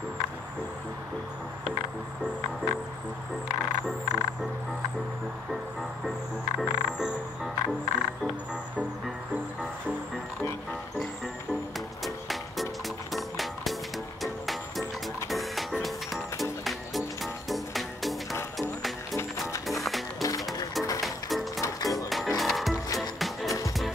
フフフフフフフフフフ。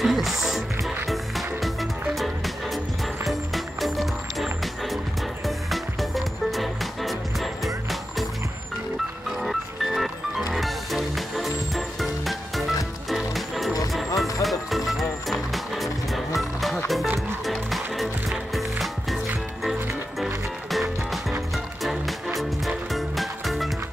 Yes.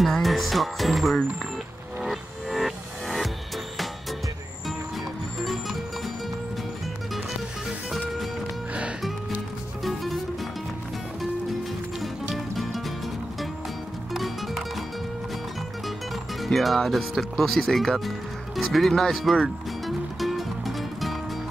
Nice bird. Yeah, that's the closest I got. It's very nice bird.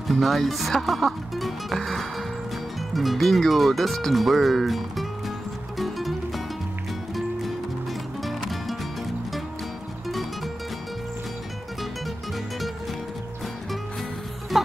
Nice. Bingo, that's the bird.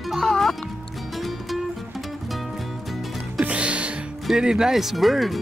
Very nice bird.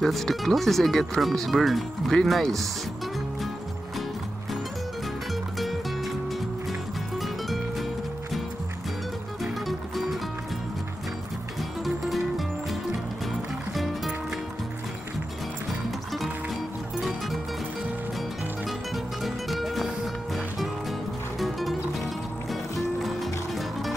That's the closest I get from this bird. Very nice.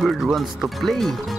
Bird wants to play.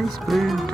Nice bird.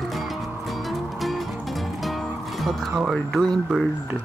What how are you doing bird?